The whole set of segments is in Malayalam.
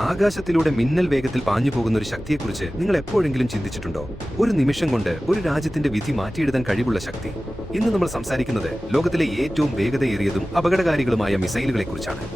ആകാശത്തിലൂടെ മിന്നൽ വേഗത്തിൽ പാഞ്ഞു പോകുന്ന ഒരു ശക്തിയെക്കുറിച്ച് നിങ്ങൾ എപ്പോഴെങ്കിലും ചിന്തിച്ചിട്ടുണ്ടോ? ഒരു നിമിഷം കൊണ്ട് ഒരു രാജ്യത്തിന്റെ വിധി മാറ്റിയെടുക്കാൻ കഴിവുള്ള ശക്തി. ഇന്ന് നമ്മൾ സംസാരിക്കുന്നത് ലോകത്തിലെ ഏറ്റവും വേഗതയേറിയതും അപകടകാരികളുമായ മിസൈലുകളെക്കുറിച്ചാണ്.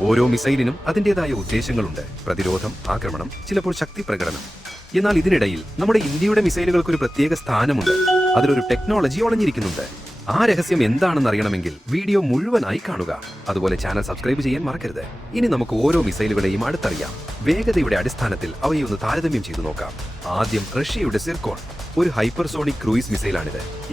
ഓരോ മിസൈലിനും അതിന്റേതായ ഉദ്ദേശങ്ങളുണ്ട്. പ്രതിരോധം ആക്രമണം ചിലപ്പോൾ ശക്തി പ്രകടനം. എന്നാൽ ഇതിനിടയിൽ നമ്മുടെ ഇന്ത്യയുടെ മിസൈലുകൾക്ക് ഒരു പ്രത്യേക സ്ഥാനമുണ്ട്. അതിലൊരു ടെക്നോളജി ഒളിഞ്ഞിരിക്കുന്നുണ്ട്. ആ രഹസ്യം എന്താണെന്ന് അറിയണമെങ്കിൽ വീഡിയോ മുഴുവനായി കാണുക. അതുപോലെ ചാനൽ സബ്സ്ക്രൈബ് ചെയ്യാൻ മറക്കരുത്. ഇനി നമുക്ക് ഓരോ മിസൈലുകളെയും അടുത്തറിയാം. വേഗതയുടെ അടിസ്ഥാനത്തിൽ അവയെ ഒന്ന് താരതമ്യം ചെയ്തു നോക്കാം. ആദ്യം റഷ്യയുടെ സിർക്കോൺ. ഒരു ഹൈപ്പർസോണിക് ക്രൂയിസ് മിസൈലാണിത്.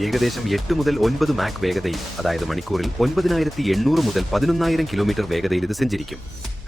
ഏകദേശം എട്ട് മുതൽ ഒൻപത് മാക് വേഗതയിൽ അതായത് മണിക്കൂറിൽ ഒൻപതിനായിരത്തി എണ്ണൂറ് മുതൽ പതിനൊന്നായിരം കിലോമീറ്റർ വേഗതയിൽ ഇത് സഞ്ചരിക്കും.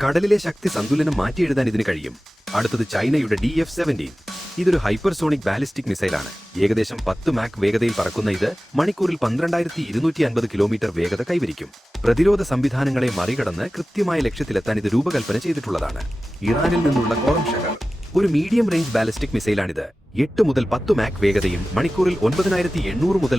കടലിലെ ശക്തി സന്തുലനം മാറ്റിയെഴുതാൻ ഇതിന് കഴിയും. അടുത്തത് ചൈനയുടെ ഡി എഫ് സെവന്റീൻ. ഇതൊരു ഹൈപ്പർസോണിക് ബാലിസ്റ്റിക് മിസൈലാണ്. ഏകദേശം പത്ത് മാക് വേഗതയിൽ പറക്കുന്ന ഇത് മണിക്കൂറിൽ പന്ത്രണ്ടായിരത്തി ഇരുന്നൂറ്റി അൻപത് കിലോമീറ്റർ വേഗത കൈവരിക്കും. പ്രതിരോധ സംവിധാനങ്ങളെ മറികടന്ന് കൃത്യമായ ലക്ഷ്യത്തിലെത്താൻ ഇത് രൂപകൽപ്പന ചെയ്തിട്ടുള്ളതാണ്. ഇറാനിൽ നിന്നുള്ള കോറം ഒരു മീഡിയം റേഞ്ച് ബാലിസ്റ്റിക് മിസൈലാണിത്. എട്ട് മുതൽ പത്ത് മാക് വേഗതയും മണിക്കൂറിൽ ഒൻപതിനായിരത്തി എണ്ണൂറ് മുതൽ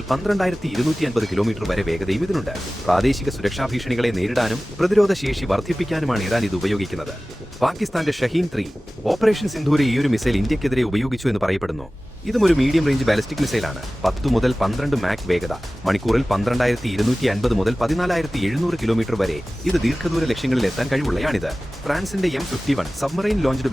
പന്ത്രണ്ടായിരത്തി ഇരുന്നൂറ്റി അൻപത് കിലോമീറ്റർ വരെ വേഗതയും ഇതിനുണ്ട്. പ്രാദേശിക സുരക്ഷാ ഭീഷണികളെ നേരിടാനും പ്രതിരോധ ശേഷി വർദ്ധിപ്പിക്കാനുമാണ് ഇറാൻ ഇത് ഉപയോഗിക്കുന്നത്. പാകിസ്ഥാന്റെ ഷഹീൻ ത്രീ ഓപ്പറേഷൻ സിന്ധൂരി ഈ ഒരു മിസൈൽ ഇന്ത്യക്കെതിരെ ഉപയോഗിച്ചു എന്ന് പറയപ്പെടുന്നു. ഇതും ഒരു മീഡിയം റേഞ്ച് ബാലിസ്റ്റിക് മിസൈലാണ്. പത്ത് മുതൽ പന്ത്രണ്ട് മാക് വേഗത മണിക്കൂറിൽ പന്ത്രണ്ടായിരത്തി ഇരുന്നൂറ്റി അൻപത് മുതൽ പതിനാലായിരത്തി എഴുന്നൂറ് കിലോമീറ്റർ വരെ ഇത് ദീർഘദൂര ലക്ഷ്യങ്ങളിൽ എത്താൻ കഴിവുള്ളയാണിത്. ഫ്രാൻസിന്റെ M fifty one submarine launched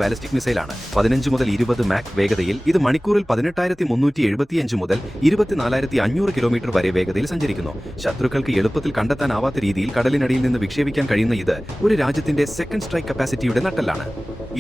ballistic മിസൈലാണ്. പതിനഞ്ച് മുതൽ ഇരുപത് മാക് വേഗതയിൽ ഇത് മണിക്കൂറിൽ പതിനെട്ടായിരത്തി മുന്നൂറ്റി എഴുപത്തിയഞ്ച് മുതൽ ഇരുപത്തിനാലായിരത്തി അഞ്ഞൂറ് കിലോമീറ്റർ വരെ വേഗതയിൽ സഞ്ചരിക്കുന്നു. ശത്രുക്കൾക്ക് എളുപ്പത്തിൽ കണ്ടെത്താനാവാത്ത രീതിയിൽ കടലിനടിയിൽ നിന്ന് വിക്ഷേപിക്കാൻ കഴിയുന്ന ഇത് ഒരു രാജ്യത്തിന്റെ സെക്കൻഡ് സ്ട്രൈക്ക് കപ്പാസിറ്റിയുടെ നട്ടലാണ്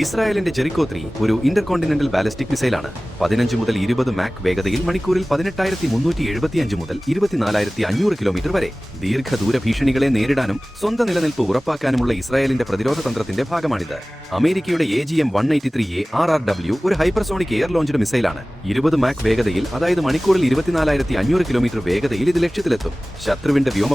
ഇസ്രായേലിന്റെ ജെറിക്കോ ത്രീ ഒരു ഇന്റർകോണ്ടിനെന്റൽ ബാലിസ്റ്റിക് മിസൈലാണ്. പതിനഞ്ച് മുതൽ ഇരുപത് മാക് വേഗതയിൽ മണിക്കൂറിൽ പതിനെട്ടായിരത്തി മുന്നൂറ്റി എഴുപത്തിയഞ്ച് മുതൽ ഇരുപത്തിനാലായിരത്തി അഞ്ഞൂറ് കിലോമീറ്റർ വരെ. ദീർഘദൂര ഭീഷണികളെ നേരിടാനും സ്വന്തം നിലനിൽപ്പ് ഉറപ്പാക്കാനുമുള്ള ഇസ്രായേലിന്റെ പ്രതിരോധ തന്ത്രത്തിന്റെ ഭാഗമാണിത്. അമേരിക്കയുടെ A G M one eighty three A R R W ഒരു ഹൈപ്പർസോണിക് എയർ ലോഞ്ച്ഡ് മിസൈലാണ്. ഇരുപത് മാക് വേഗതയിൽ അതായത് മണിക്കൂറിൽ ഇരുപത്തിനാലായിരത്തി അഞ്ഞൂറ് കിലോമീറ്റർ വേഗതയിൽ ഇത് ലക്ഷ്യത്തിലെത്തും. ശത്രുവിന്റെ വ്യോമ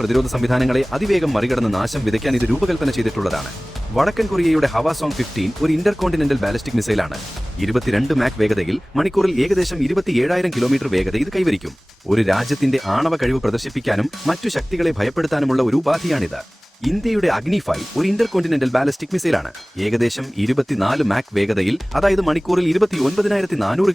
പ്രതിരോധ സംവിധാനങ്ങളെ അതിവേഗം മറികടന്ന് നാശം വിതയ്ക്കാൻ ഇത് രൂപകൽപ്പന ചെയ്തിട്ടുള്ളതാണ്. വടക്കൻ കൊറിയയുടെ ഹവാസോങ് ഫിഫ്റ്റീൻ ഒരു ഇന്റർകോണ്ടിനെന്റൽ ബാലിസ്റ്റിക് മിസൈലാണ് ഇരുപത്തിരണ്ട് മാക് വേഗതയിൽ മണിക്കൂറിൽ ഏകദേശം ഇരുപത്തിയേഴായിരം കിലോമീറ്റർ വേഗത ഇത് കൈവരിക്കും. ഒരു രാജ്യത്തിന്റെ ആണവ കഴിവ് പ്രദർശിപ്പിക്കാനും മറ്റു ശക്തികളെ ഭയപ്പെടുത്താനുമുള്ള ഒരു ഉപാധിയാണിത്. ഇന്ത്യയുടെ അഗ്നി ഫൈവ് ഒരു ഇന്റർകോണ്ടിനെന്റൽ ബാലിസ്റ്റിക് മിസൈലാണ് ഏകദേശം ഇരുപത്തിനാല് മാക് വേഗതയിൽ അതായത് മണിക്കൂറിൽ ഇരുപത്തി ഒൻപതിനായിരത്തി നാനൂറ്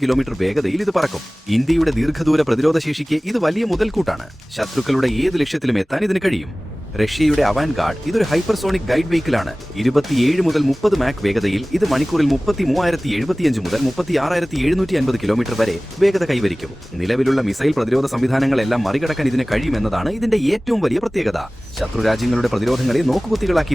കിലോമീറ്റർ വേഗതയിൽ ഇത് പറക്കും. ഇന്ത്യയുടെ ദീർഘദൂര പ്രതിരോധ ശേഷിക്ക് ഇത് വലിയ മുതൽക്കൂട്ടാണ്. ശത്രുക്കളുടെ ഏത് ലക്ഷ്യത്തിലും എത്താൻ ഇതിന് കഴിയും. റഷ്യയുടെ അവാൻ ഗാർഡ് ഇതൊരു ഹൈപ്പർസോണിക് ഗൈഡ് വെഹിക്കിളാണ്. ഇരുപത്തിയേഴ് മുതൽ മുപ്പത് മാക് വേഗതയിൽ ഇത് മണിക്കൂറിൽ മുപ്പത്തി മൂവായിരത്തി എഴുപത്തിയഞ്ച് മുതൽ മുപ്പത്തി ആറായിരത്തി എഴുന്നൂറ്റി അൻപത് കിലോമീറ്റർ വരെ വേഗത കൈവരിക്കും. നിലവിലുള്ള മിസൈൽ പ്രതിരോധ സംവിധാനങ്ങളെല്ലാം മറികടക്കാൻ ഇതിന് കഴിയുമെന്നതാണ് ഇതിന്റെ ഏറ്റവും വലിയ പ്രത്യേകത. ശത്രു രാജ്യങ്ങളുടെ പ്രതിരോധങ്ങളെ നോക്കുകുത്തികളാക്കി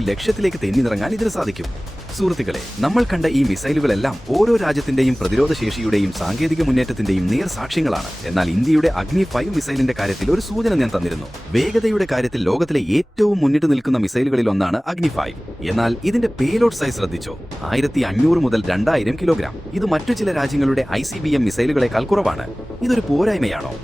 ലക്ഷ്യത്തിലേക്ക് തെന്നിനിറങ്ങാൻ ഇതിന് സാധിക്കും. സുഹൃത്തുക്കളെ നമ്മൾ കണ്ട ഈ മിസൈലുകളെല്ലാം ഓരോ രാജ്യത്തിന്റെയും പ്രതിരോധ ശേഷിയുടെയും സാങ്കേതിക മുന്നേറ്റത്തിന്റെയും നേർ സാക്ഷ്യങ്ങളാണ്. എന്നാൽ ഇന്ത്യയുടെ അഗ്നി ഫൈവ് മിസൈലിന്റെ കാര്യത്തിൽ ഒരു സൂചന ഞാൻ തന്നിരുന്നു. വേഗതയുടെ കാര്യത്തിൽ ലോകത്തിലെ ഏറ്റവും മുന്നിട്ട് നിൽക്കുന്ന മിസൈലുകളിൽ ഒന്നാണ് അഗ്നി ഫൈവ്. എന്നാൽ ഇതിന്റെ പേലോഡ് സൈസ് ശ്രദ്ധിച്ചോ? ആയിരത്തി അഞ്ഞൂറ് മുതൽ രണ്ടായിരം കിലോഗ്രാം. ഇത് മറ്റു ചില രാജ്യങ്ങളുടെ ഐ സി ബി എം മിസൈലുകളെക്കാൾ കുറവാണ്. ഇതൊരു പോരായ്മയാണോ?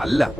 അല്ല.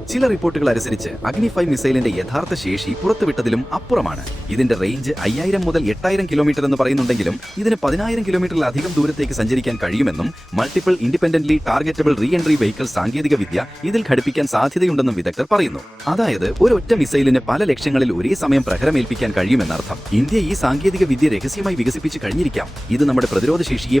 ചില റിപ്പോർട്ടുകൾ അനുസരിച്ച് അഗ്നി ഫൈവ് മിസൈലിന്റെ യഥാർത്ഥ ശേഷി പുറത്തുവിട്ടതിലും അപ്പുറമാണ്. ഇതിന്റെ റേഞ്ച് അയ്യായിരം മുതൽ എട്ടായിരം കിലോമീറ്റർ എന്ന് പറയുന്നുണ്ടെങ്കിലും ഇതിന് പതിനായിരം കിലോമീറ്ററിലധികം ദൂരത്തേക്ക് സഞ്ചരിക്കാൻ കഴിയുമെന്നും multiple independently targetable re entry vehicle സാങ്കേതിക വിദ്യ ഇതിൽ ഘടിപ്പിക്കാൻ സാധ്യതയുണ്ടെന്നും വിദഗ്ധർ പറയുന്നു. അതായത് ഒരു ഒറ്റ മിസൈലിന് പല ലക്ഷ്യങ്ങളിൽ ഒരേ സമയം പ്രഹരമേൽപ്പിക്കാൻ കഴിയുമെന്നർത്ഥം. ഇന്ത്യ ഈ സാങ്കേതിക വിദ്യ രഹസ്യമായി വികസിപ്പിച്ച് കഴിഞ്ഞിരിക്കാം. ഇത് നമ്മുടെ പ്രതിരോധ ശേഷിയെ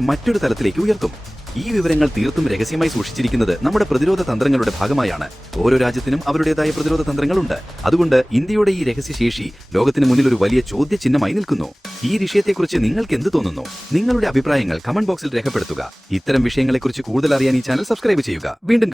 മറ്റൊരു തലത്തിലേക്ക് ഉയർത്തും. ഈ വിവരങ്ങൾ തീർത്തും രഹസ്യമായി സൂക്ഷിച്ചിരിക്കുന്നത് നമ്മുടെ പ്രതിരോധ തന്ത്രങ്ങളുടെ ഭാഗമായാണ്. ഓരോ രാജ്യത്തിനും അവരുടേതായ പ്രതിരോധ തന്ത്രങ്ങളുണ്ട്. അതുകൊണ്ട് ഇന്ത്യയുടെ ഈ രഹസ്യശേഷി ലോകത്തിന് മുന്നിൽ ഒരു വലിയ ചോദ്യചിഹ്നമായി നിൽക്കുന്നു. ഈ വിഷയത്തെക്കുറിച്ച് നിങ്ങൾക്ക് എന്ത് തോന്നുന്നു? നിങ്ങളുടെ അഭിപ്രായങ്ങൾ കമന്റ് ബോക്സിൽ രേഖപ്പെടുത്തുക. ഇത്തരം വിഷയങ്ങളെക്കുറിച്ച് കൂടുതൽ അറിയാൻ ഈ ചാനൽ സബ്സ്ക്രൈബ് ചെയ്യുക. വീണ്ടും